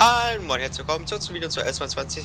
Ein Moin, herzlich willkommen zu uns wieder zur S22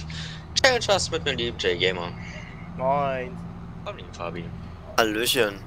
Challenge Fast mit meinem lieben J-Gamer. Moin. Und lieben Fabi. Hallöchen.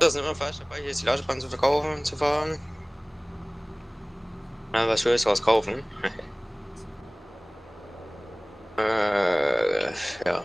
Das sind immer falsch dabei, hier ist die Ladebahn zu verkaufen, zu fahren. Na, was Schönes draus kaufen. äh, ja.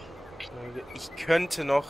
Ich könnte noch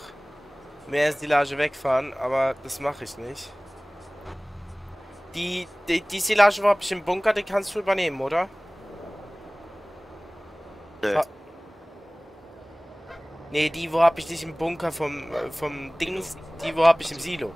mehr Silage wegfahren, aber das mache ich nicht. Die, die, die Silage, wo hab ich im Bunker, die kannst du übernehmen, oder? Nö. Ha- Nee, die, wo hab ich nicht im Bunker vom, äh, vom Dings, die, wo hab ich im Silo.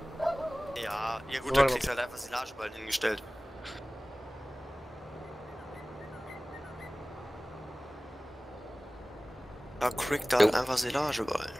Ja, ja gut, dann kriegst du halt einfach Silageballen hingestellt. Da kriegt da Jo. halt einfach Silageballen.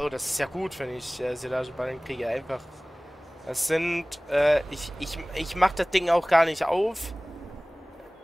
Oh, das ist ja gut, wenn ich äh, Silageballen kriege, einfach. Das sind, äh, ich, ich, ich mach das Ding auch gar nicht auf,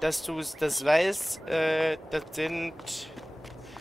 dass du das weißt, äh, das sind,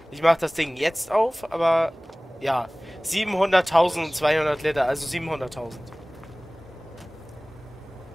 ich mach das Ding jetzt auf, aber, ja, 700.000 und 200 Liter, also 700.000.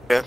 Okay.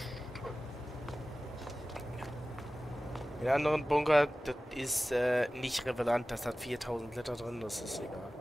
Den anderen Bunker, das ist, äh, nicht relevant, das hat 4.000 Liter drin, das ist egal.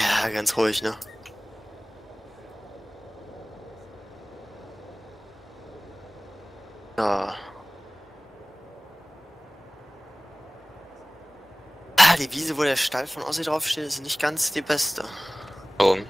Ja, ganz ruhig, ne? Ja. Ah, die Wiese, wo der Stall von Ossi draufsteht, ist nicht ganz die beste. Warum?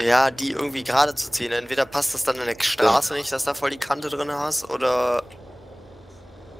Ja, die irgendwie gerade zu ziehen. Entweder passt das dann in der Straße nicht, dass da voll die Kante drin hast, oder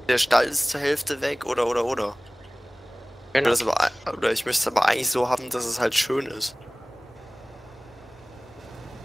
der Stall ist zur Hälfte weg, oder, oder, oder. Genau. das aber, oder ich möchte es aber eigentlich so haben, dass es halt schön ist.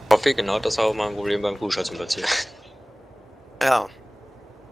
Ich hoffe, genau das ist auch mein Problem beim Kuhschalzen platziert. Ja.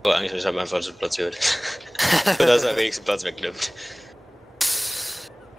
Aber eigentlich ist er einfach so platziert. so dass er wenigstens Platz wegnimmt.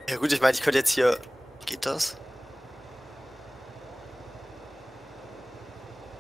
Ja gut, ich meine, ich könnte jetzt hier... Geht das?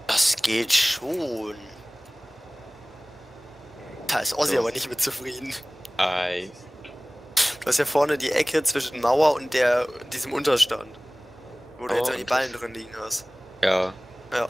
Das geht schon. Da ist Ossi So. aber nicht mit zufrieden. Ei. Du hast ja vorne die Ecke zwischen Mauer und der diesem Unterstand. Wo du jetzt auch die und- Ballen drin liegen hast. Ja. Ja.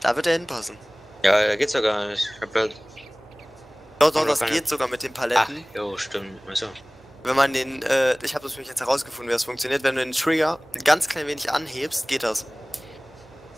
Da wird er hinpassen. Ja, da geht's ja gar nicht. Ich hab da. Doch, doch, das keine- geht sogar mit den Ach, Paletten. jo, stimmt. Also. Wenn man den, äh, ich habe das nämlich jetzt herausgefunden, wie das funktioniert. Wenn du den Trigger ein ganz klein wenig anhebst, geht das.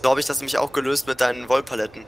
So habe ich das nämlich auch gelöst mit deinen Wollpaletten.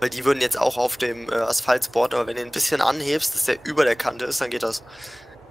Weil die würden jetzt auch auf dem äh, Asphaltsport, aber wenn du ihn ein bisschen anhebst, dass der über der Kante ist, dann geht das.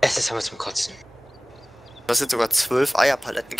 Es ist aber zum Kotzen. Du hast jetzt sogar 12 Eierpaletten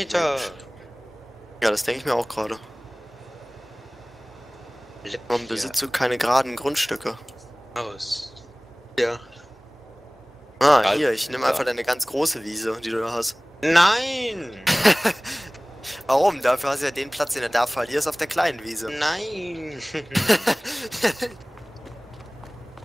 Manometer! Ja, das denke ich mir auch gerade. Man besitzt so keine geraden Grundstücke. Aus. Ja. Ah, Halt. hier, ich nehme einfach deine ganz große Wiese, die du da hast. Nein! Warum? Dafür hast du ja den Platz, den du da verlierst, auf der kleinen Wiese. Nein!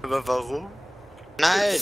Aber warum? Nein!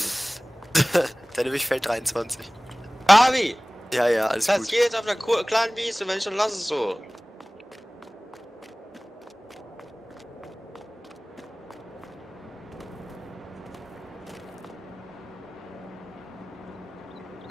Deine mich fällt 23. Fabi! Ja, ja, alles Das gut. geht jetzt auf der Kur- kleinen Wiese, wenn ich schon lass es so.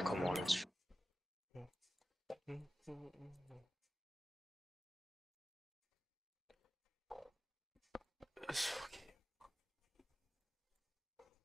Come on. Ist okay.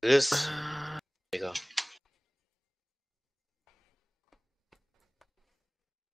Das. Digga.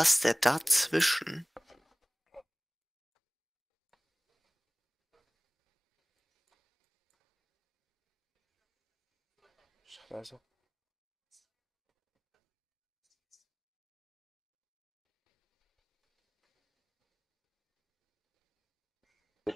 Was der dazwischen? Scheiße.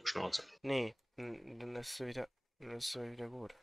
Schnauze. Nee, dann ist sie wieder, dann ist sie wieder gut.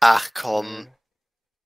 Ach komm.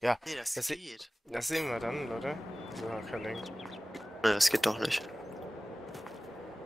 Ja, Nee, das, das geht. das sehen wir dann, Leute. So, kein Ding. Ne, es geht doch nicht.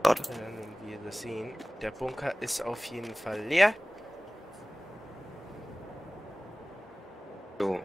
Gott. Äh, dann wir das sehen. Der Bunker ist auf jeden Fall leer. So.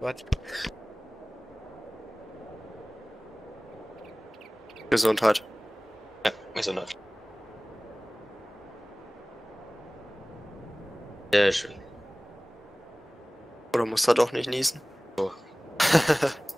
Was? Gesundheit. Ja, Gesundheit. Sehr schön. Oder muss er doch nicht niesen? Mm.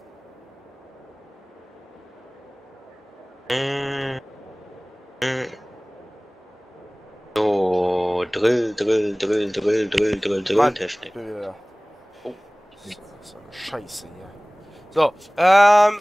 So, Drill, Drill, Drill, Drill, Drill, Drill, Drill. Technik. Ja. Oh. So eine Scheiße hier. So, ähm.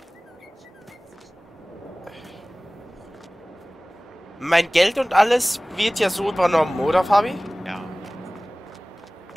Mein Geld und alles wird ja so übernommen, oder Fabi? Ja.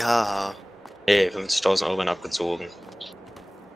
Ja. Hey, 50.000 Euro werden abgezogen.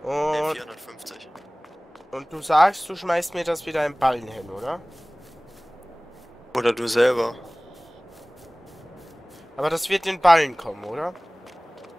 Nee, Und, 450. und du sagst, du schmeißt mir das wieder in Ballen hin, oder? Oder du selber. Aber das wird in Ballen kommen, oder?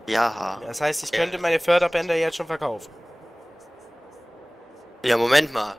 Ja. Das heißt, ich Ja. könnte meine Förderbänder jetzt schon verkaufen. Ja, Moment mal.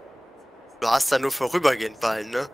Du hast da nur vorübergehend Ballen, ne?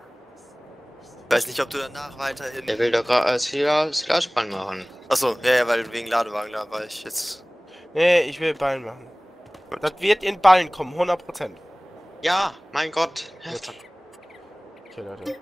Weiß nicht, ob du danach weiterhin. Der will doch gerade als Silagebahn machen. Achso, ja, ja, weil wegen Ladewagen, da war ich jetzt. Nee, ich will Ballen machen. Das wird in Ballen kommen, 100%. Ja, mein Gott. Okay, Leute.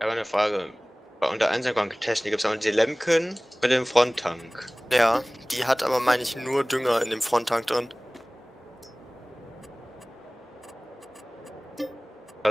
Aber eine Frage. Bei unter Einzelbank-Technik gibt es auch die Lemken mit dem Fronttank. Ja, die hat aber, meine ich, nur Dünger in dem Fronttank drin.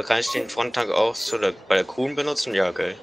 Kann ich den Fronttank auch so der, bei der Kuhn benutzen? Ja, gell.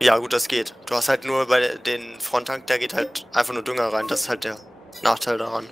Ja, gut, das geht. Du hast halt nur bei der- den Fronttank, da geht halt einfach nur Dünger rein. Das ist halt der Nachteil daran.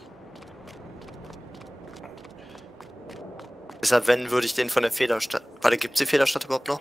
Deshalb, wenn, würde ich den von der Federstadt. Warte, gibt's die Federstadt überhaupt noch?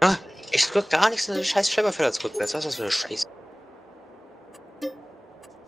Ah, ich drück gar nichts in den scheiß Schlepperfelder zurück. Was ist das für eine Scheiße?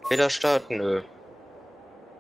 Federstart? Nö.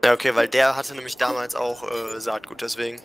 Ja, okay, weil der hatte nämlich damals auch äh, Saatgut, deswegen.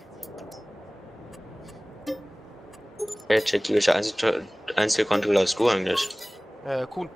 Hey, Jackie, welche Einzel Einzelkontrolle hast du eigentlich? Äh, Kuhn.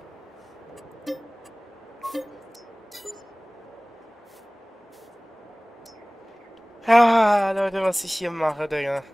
Ah, Leute, was ich hier mache, Digga.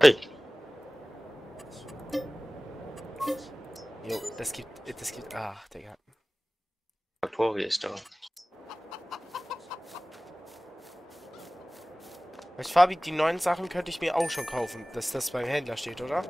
Hey, Factory ist da. Weißt Fabi, die neuen Sachen könnte ich mir auch schon kaufen, dass das beim Händler steht, oder?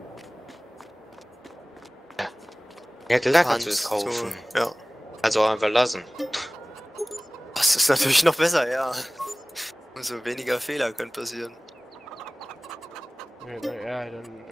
Ja, klar kannst du es kaufen. Ja. Also einfach lassen. Das ist natürlich noch besser, ja. Umso weniger Fehler können passieren. Ja, ja, dann.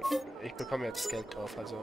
Ich bekomme jetzt Geld drauf, also.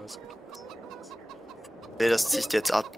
Nee, das zieht jetzt ab.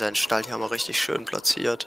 Seinen Stall hier mal richtig schön platziert.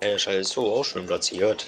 Ey, Scheiße, ist so auch schön platziert.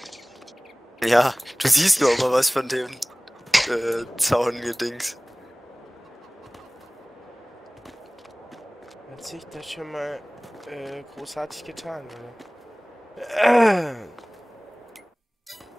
Ja, du siehst nur mal was von dem äh, Zaungedings. Hat sich das schon mal äh, großartig getan, oder? Äh.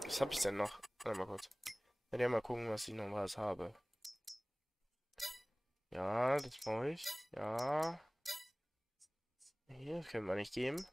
Was hab ich denn noch? Warte mal kurz. Ich werde ja mal gucken, was ich noch was habe. Ja, das brauche ich. Ja. Hier können wir nicht geben.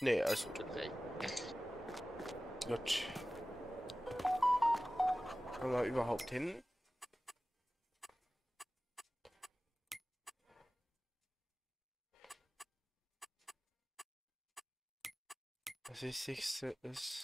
Nee, also gut. Kommen wir überhaupt hin? Das Wichtigste ist.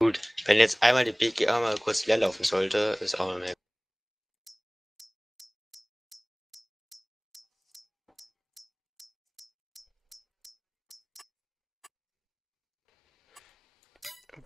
Gut, wenn jetzt einmal die BGA mal kurz leer laufen sollte, ist auch mehr.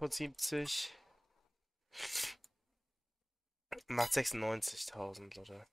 Input 70. Macht 96.000, Leute.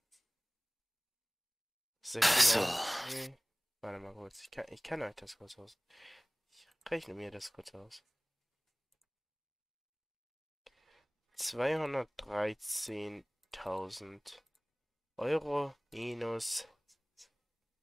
96. Nee. Warte mal kurz. Ich kann, ich kann euch das kurz aus. Ich rechne mir das kurz aus. 213.000 Euro minus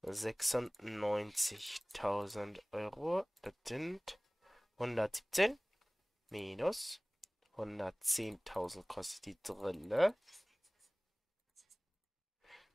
96.000 Euro. Das sind 117 minus 110.000 kostet die Drille.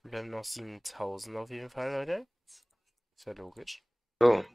Bleiben noch 7.000 auf jeden Fall, Leute. Ist ja logisch. So,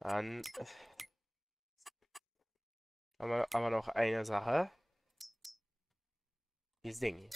Dann haben wir aber noch eine Sache. Dieses Ding hier.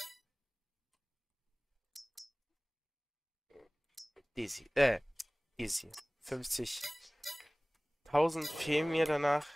Easy. Äh, easy. 50.000 fehlen mir danach.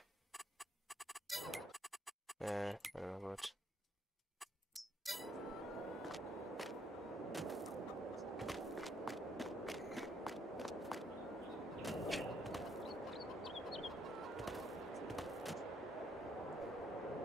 Äh, na gut.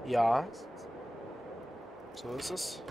Ja. So ist es.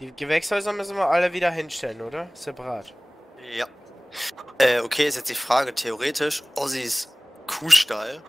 Die Gewächshäuser müssen wir alle wieder hinstellen, oder? Separat. Ja. Äh, okay, ist jetzt die Frage, theoretisch, Ossis Kuhstall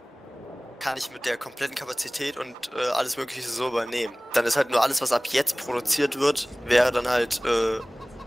kann ich mit der kompletten Kapazität und äh, alles mögliche so übernehmen. Dann ist halt nur alles, was ab jetzt produziert wird, wäre dann halt, äh,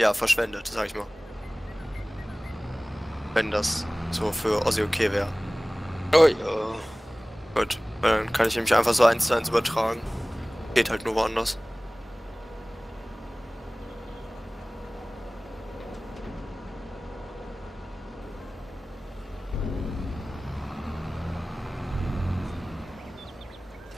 ja, verschwendet, sag ich mal. Wenn das so für Ossi okay wäre. Oh ja. Gut, dann kann ich nämlich einfach so eins zu eins übertragen. Geht halt nur woanders.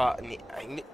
Aber, nee, eigentlich...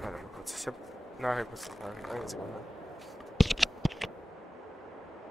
Warte mal kurz, ich hab nachher kurz eine Frage. Eine Sekunde.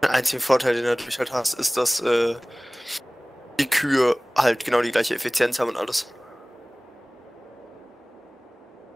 Der einzige Vorteil, den du natürlich halt hast, ist, dass äh, die Kühe halt genau die gleiche Effizienz haben und alles.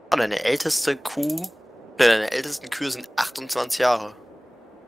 Ah, deine älteste Kuh, ne, deine ältesten Kühe sind 28 Jahre.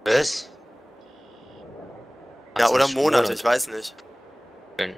Was? Ja, oder Monate, Monat. ich weiß nicht. Hier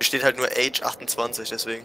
steht halt nur Age 28, deswegen.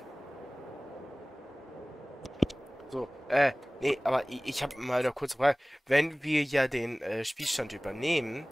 So, äh, nee, aber ich, ich habe mal eine kurze Frage. Wenn wir ja den äh, Spielstand übernehmen,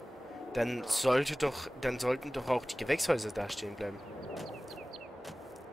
dann sollte doch, dann sollten doch auch die Gewächshäuser da stehen bleiben.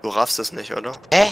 Du raffst es nicht, oder? Hä?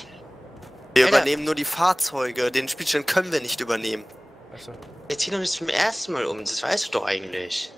Wir Alter. übernehmen nur die Fahrzeuge, den Spielstand können wir nicht übernehmen. Achso. Wir ziehen doch nicht zum ersten Mal um, das weißt du doch eigentlich.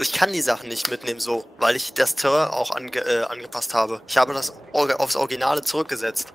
Ich kann die Sachen nicht mitnehmen so, weil ich das Terrain auch ange äh, angepasst habe. Ich habe das aufs Originale zurückgesetzt.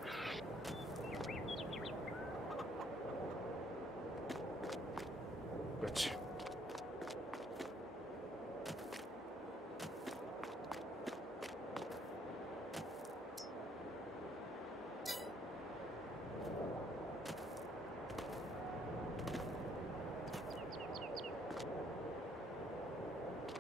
Gut.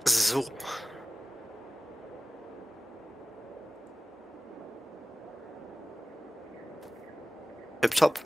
So. Tipptopp.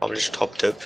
Warum nicht Top-Tipp?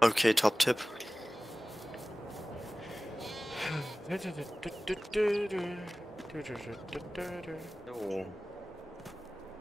Okay, Top-Tipp. So.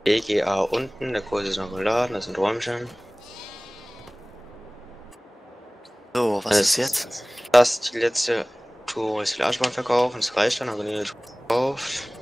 EGA unten, der Kurs ist noch geladen, das sind Räumchen. So, was Das ist jetzt? Das die letzte Tour ist die Arschbahn verkaufen, das reicht dann, aber die Tour verkauft.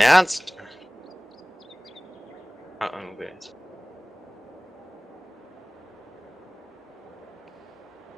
Dein Ernst? Ah, okay.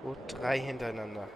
Oh, drei hintereinander.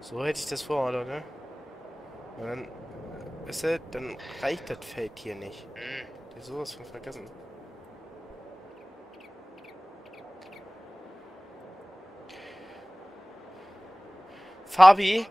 So hätte ich das vor, oder? ne? Und dann, weißt du, dann reicht das Feld hier nicht. Hm. Die sowas von vergessen. Fabi,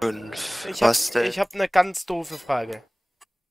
Fünf. ich hab, was denn? ich hab eine ganz doofe Frage.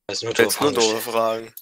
Das ist nur jetzt nur doof. doofe Fragen.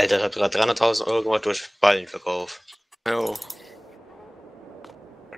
Alter, ich hab gerade 300.000 Euro gemacht durch Ballenverkauf. Jo.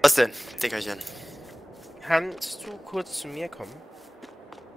Was denn, Dickerchen? Kannst du kurz zu mir kommen?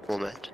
Moment.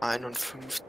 Einundfünfzig.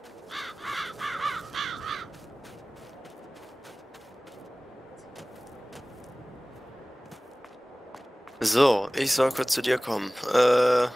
So, ich soll kurz zu dir kommen. Äh,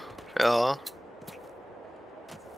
ja.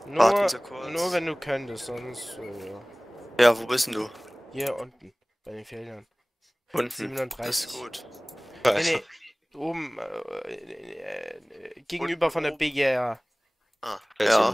Nur, Warten Sie kurz. nur wenn du könntest, sonst äh, ja. Ja, wo bist denn du? hier unten bei den Feldern. Unten. 37. Das ist gut. Nee, nee, oben äh, äh, äh, gegenüber von der BGR. Ah, Ja. ja,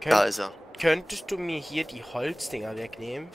Könnt, da ist er. Könntest du mir hier die Holzdinger wegnehmen?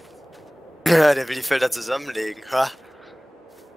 Ja, der will die Felder zusammenlegen. Ha.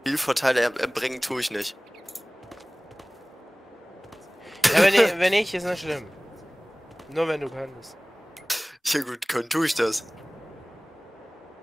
Viel Vorteile er- erbringen tue ich nicht. Ja, wenn, ich, wenn nicht, ist nicht schlimm. Nur wenn du könntest. Ja gut, können tue ich das.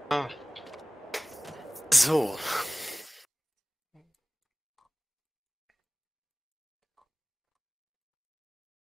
Ah. So.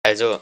Also.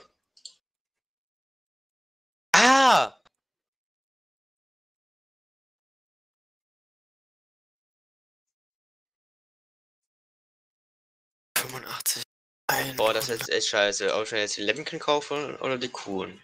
85. Ein Boah, das ist jetzt echt scheiße. Ob ich mir jetzt die Lemken kaufe oder die Kuhn?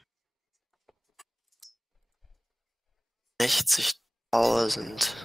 60.000.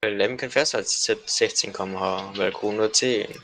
Bei Lemken fährst du als 16 km/h, bei Kuhn nur 10.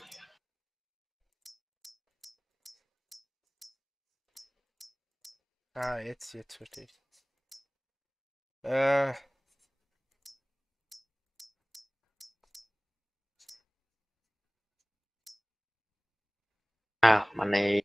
Ah, jetzt, jetzt verstehe ich. Äh. Ah, Mann ey.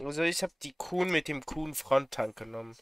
Also ich habe die Kuhn mit dem Kuhn Fronttank genommen.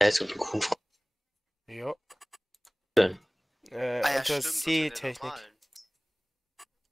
Ja, ist gut, Kuhn. Ja. Schön. Äh, Ah ja, unter stimmt, Seetechnik.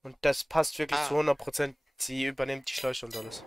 Und das passt wirklich Ah. zu 100%. Sie übernimmt die Schläuche und alles.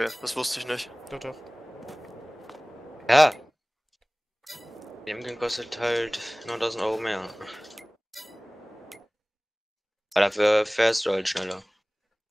Okay, das wusste ich nicht. Doch, doch. Ja. Die Lemken kostet halt 9000 Euro mehr. Aber dafür fährst du halt schneller.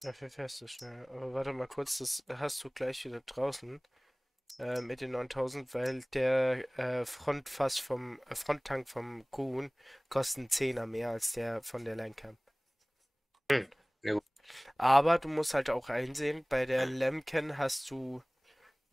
Dafür fährst du schnell. Aber warte mal kurz, das hast du gleich wieder draußen. Äh, mit den 9000, weil der äh, Frontfass vom äh, Fronttank vom Kuhn kostet einen Zehner mehr als der von der Lemken. Hm, ja. Aber du musst halt auch einsehen, bei der Lemken hast du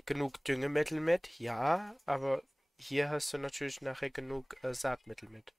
genug Düngemittel mit, ja, aber hier hast du natürlich nachher genug äh, Saatmittel mit.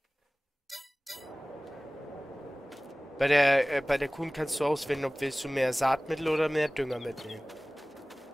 Bei der, äh, bei der Kuhn kannst du auswählen, ob willst du mehr Saatmittel oder mehr Dünger mitnehmen.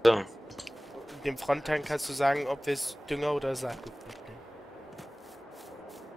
So. Dem Fronttank kannst du sagen, ob willst du Dünger oder Saatgut mitnehmen.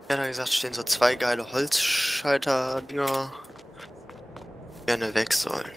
Ja, da gesagt stehen so zwei geile Holzschalter-Dinger. Gerne weg sollen.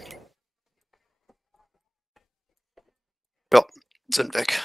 Ja, sind weg.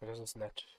Das ist nett.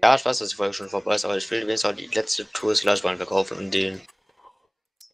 Ja, ich weiß, dass die Folge schon vorbei ist, aber ich will wenigstens auch die letzte Tour Slashbahn verkaufen und den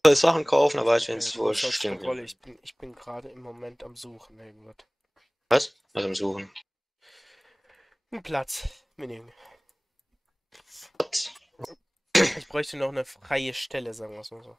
Sachen kaufen, aber ich will es wohl stehen. Rolle. Ich bin, ich bin gerade im Moment am Suchen irgendwas. Was? Was am Suchen? Ein Platz. Menü. Ich bräuchte noch eine freie Stelle, sagen wir es mal so.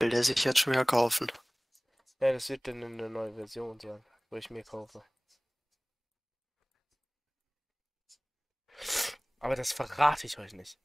Will der sich jetzt schon wieder kaufen? Ja, das wird dann eine neue Version sein, wo ich mir kaufe. Aber das verrate ich euch nicht.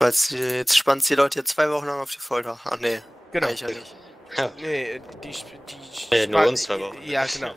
Weil jetzt spannt die Leute jetzt zwei Wochen lang auf die Folter. Ach nee, Genau. eigentlich ja nicht. Ja, Nee, die, die Äh, nur uns zwei Wochen. Ja, genau.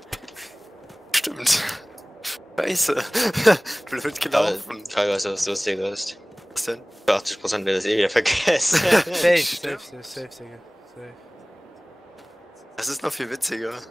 Stimmt. Scheiße. Blöd gelaufen. Frage, was das Lustige ist. Was denn? Für 80% wird das eh wieder vergessen. Safe, safe, safe, safe, Digga. Safe. Das ist noch viel witziger.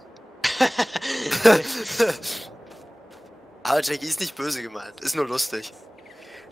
Aber Jackie ist nicht böse gemeint. Ist nur lustig.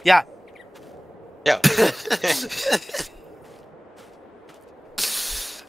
Ja, ja.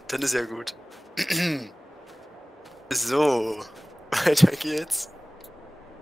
Dann ist ja gut. so. Weiter geht's.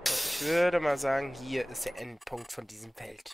ich würde mal sagen, hier ist der Endpunkt von diesem Feld.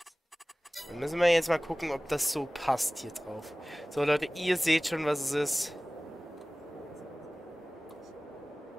Dann müssen wir jetzt mal gucken, ob das so passt hier drauf. So, Leute, ihr seht schon, was es ist.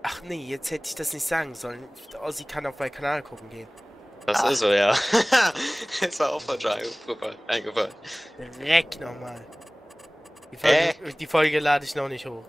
Ach nee, jetzt hätte ich das nicht sagen sollen. Ossi kann auf meinen Kanal gucken gehen. Das Ah. ist so, ja. Ist mir auch falsch eingefallen. eingefallen. Direkt nochmal. Die Folge, die Folge lade ich noch nicht hoch.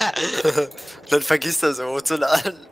Dann vergisst er so zu laden.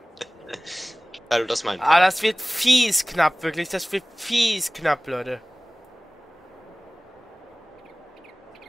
Also, das mein. Ah, das wird fies knapp, wirklich. Das wird fies knapp, Leute.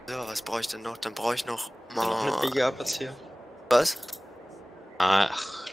So, was brauche ich denn noch? Dann brauche ich noch noch eine mal. BGA platzieren? Was? Ach.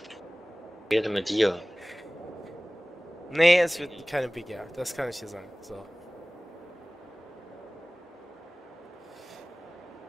Rede mit dir. Nee, es wird keine BGA. Das kann ich dir sagen. So.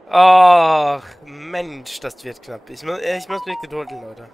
Ach, Mensch, das wird knapp. Ich muss, ich muss mich gedulden, Leute.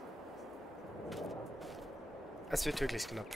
Es wird wirklich knapp.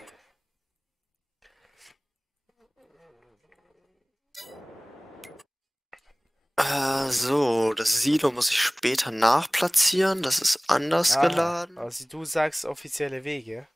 Äh, so, das Silo muss ich später nachplatzieren. Das ist anders Ah, geladen. Also du sagst offizielle Wege.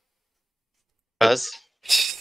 Was? Ich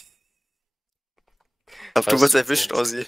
glaub, du was? wirst erwischt, Ossi.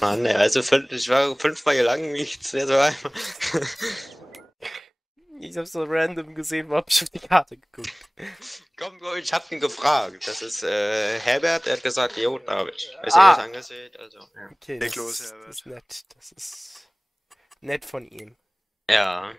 Mann, ey, also fünf, ich war fünfmal hier lang, nichts. Jetzt war einmal. Ich habe so random gesehen, wo hab ich auf die Karte geguckt. Komm, ich hab ihn gefragt. Das ist äh, Herbert, der hat gesagt, jo, David. Ist Ah. ah. das angesehen? Also, ja. Okay, Leg das, los, ist- das ist nett. Das ist nett von ihm. ja.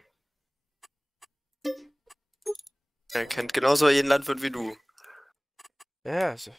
Er kennt genauso jeden Landwirt wie du. Ja, also.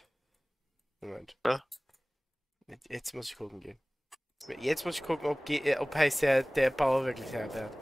Moment. Ja? Jetzt muss ich gucken gehen. Jetzt muss ich gucken, ob, ge- äh, ob heißt der, der Bauer wirklich Herbert.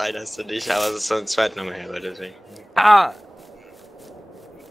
Nein, hast du nicht, aber es ist so ein Zweitnummer Herbert, deswegen. Ah!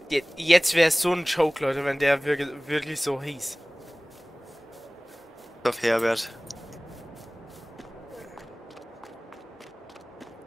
Je- Jetzt wäre es so ein Joke, Leute, wenn der wirklich, wirklich so hieß. Auf Herbert.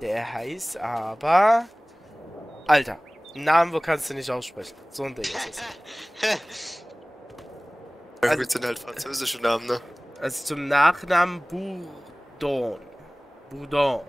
Der heißt aber. Alter, Namen, wo kannst du nicht aussprechen. So ein Ding ist es. Ja, gut, sind halt französische Namen, ne? Also zum Nachnamen Bourdon. Bourdon.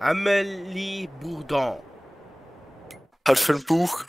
Amélie Bourdon. Hat für ein Buch.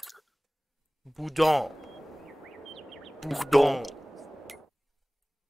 Bourdon. Bourdon.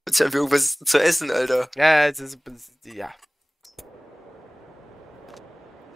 Jetzt haben wir irgendwas zu essen, Alter. Ja, ist, es ist- ja.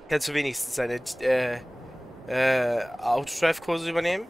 Kannst du wenigstens seine äh, äh, Autodrive-Kurse übernehmen?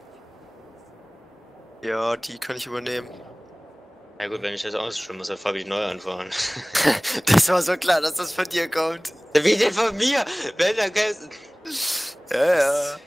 Ja, die kann ich übernehmen. Ja gut, wenn ich das ausstimme, muss der Fabi neu anfahren. Das war so klar, dass das von dir kommt. Wie denn von mir? Wenn er Gäste. Ja, ja.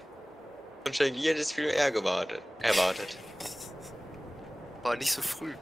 Und schon jedes viel eher gewartet. Erwartet. War nicht so früh.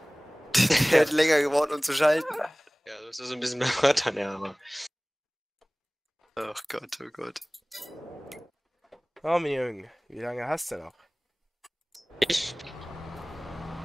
Der hat länger geworden, um zu schalten. Ja, das ist so ein bisschen mehr Wörtern, ja, aber. Ach Gott, oh Gott. Oh, mein Junge, wie lange hast du noch? Ich?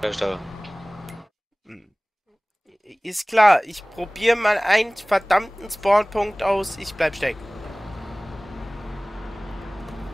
Vielleicht aber. Hm. Ist klar, ich probiere mal einen verdammten Spawnpunkt aus, ich bleib stecken.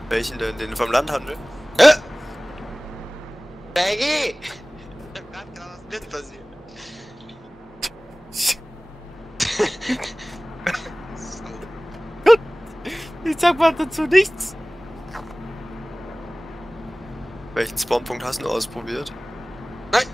Welchen denn? Den vom Landhandel? Maggie! Ich hab grad genau was mit passiert. Ich sag mal dazu nichts. Welchen Spawnpunkt hast du ausprobiert? Nein!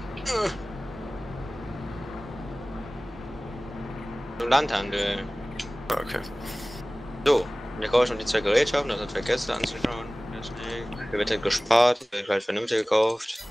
Im Landhandel. Ah, Okay. So, wir kaufen schon die zwei Gerätschaften, das hat vergessen anzuschauen. Deswegen. Hier wird halt gespart, wird halt vernünftig gekauft.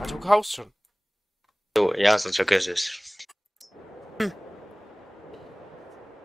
Ah, du kaufst schon. So, ja, sonst vergesse ich es.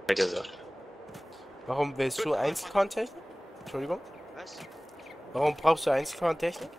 Wie gesagt. Warum willst du Einzelkorntechnik? Entschuldigung. Was? Warum brauchst du Einzelkorntechnik?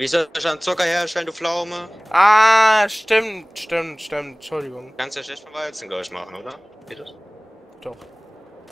Wie soll ich dann Zucker herstellen, du Pflaume? Ah, stimmt, stimmt, stimmt. Entschuldigung. Kannst ja schlecht vom Weizen, glaube ich, machen, oder? Geht das? Doch.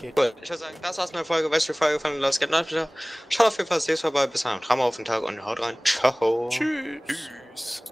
Geht. Cool. Ich würde sagen, das war's mit der Folge. Wenn euch die Folge gefallen hat, lasst gerne ein Like da. Schaut auf jeden Fall das nächste Mal bei. Bis dann. Traum auf den Tag und haut rein. Ciao. Tschüss. Tschüss.